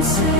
and say